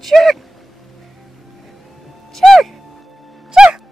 Jack! Jack! Jack!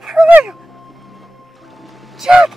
Where are you? Jack!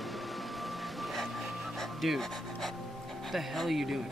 Dude, what the hell are you doing?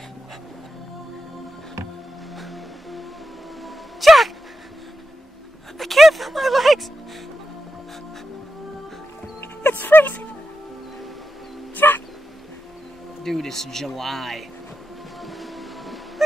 Jack! I can't feel my legs! It's freezing! Dude, it's July.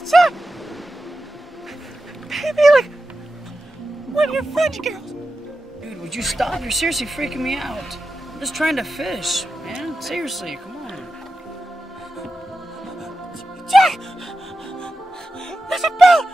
Jack! Baby, like one of your French girls! Dude, would you stop? You're seriously freaking me out. I'm just trying to fish, man. Seriously, come on. Jack! There's a boat!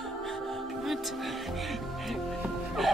What?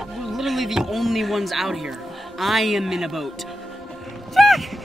We're literally the only ones out here. I am in a boat. Jack!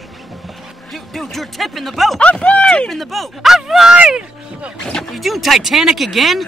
Dude, dude, you're tipping the boat. I'm fine! You're tipping the boat. I'm fine! You doing Titanic again?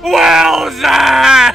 Wowza!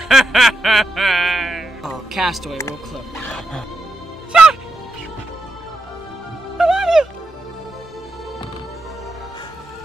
Oh, Castaway, real clip. Jack! I love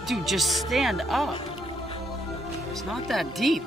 you! Dude, just stand up. It's not that deep.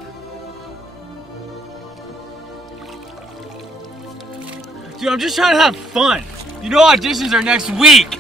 Dude, I'm just trying to have fun. You know auditions are next week.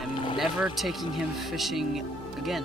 I'm never taking him fishing again.